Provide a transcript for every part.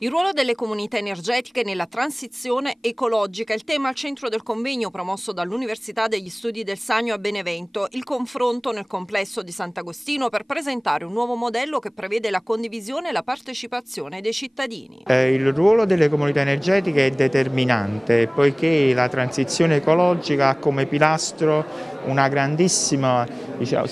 Il ruolo delle comunità energetiche nella transizione ecologica è il tema al centro del convegno promosso dall'Università degli Studi del Sagno a Benevento, il confronto nel complesso di Sant'Agostino per presentare un nuovo modello che prevede la condivisione e la partecipazione dei cittadini. Eh, il ruolo delle comunità energetiche è determinante poiché la transizione ecologica ha come pilastro un grandissimo diciamo,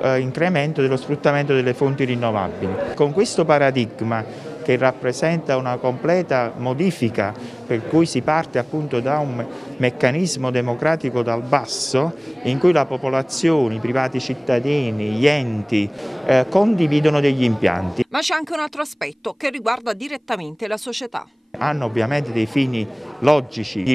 eh, incremento dello sfruttamento delle fonti rinnovabili. Con questo paradigma che rappresenta una completa modifica per cui si parte appunto da un meccanismo democratico dal basso in cui la popolazione, i privati cittadini, gli enti eh, condividono degli impianti. Ma c'è anche un altro aspetto che riguarda direttamente la società hanno ovviamente dei fini logici di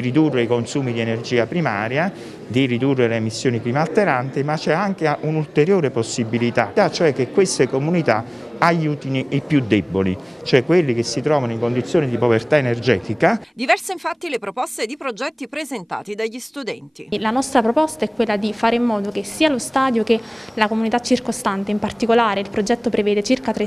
ridurre i consumi di energia primaria, di ridurre le emissioni climalteranti, ma c'è anche un'ulteriore possibilità, cioè che queste comunità aiutino i più deboli, cioè quelli che si trovano in condizioni di povertà energetica. Diverse infatti le proposte di progetti presentati dagli studenti. La nostra proposta è quella di fare in modo che sia lo stadio che la comunità circostante, in particolare il progetto prevede circa tre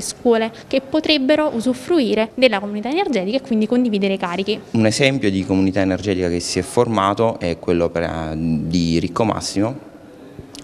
scuole che potrebbero usufruire della comunità energetica e quindi condividere i carichi. Un esempio di comunità energetica che si è formato è quello per, di Ricco Massimo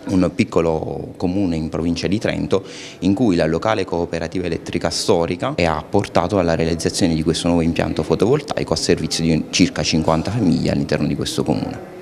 un piccolo comune in provincia di Trento in cui la locale cooperativa elettrica storica ha portato alla realizzazione di questo nuovo impianto fotovoltaico a servizio di circa 50 famiglie all'interno di questo comune.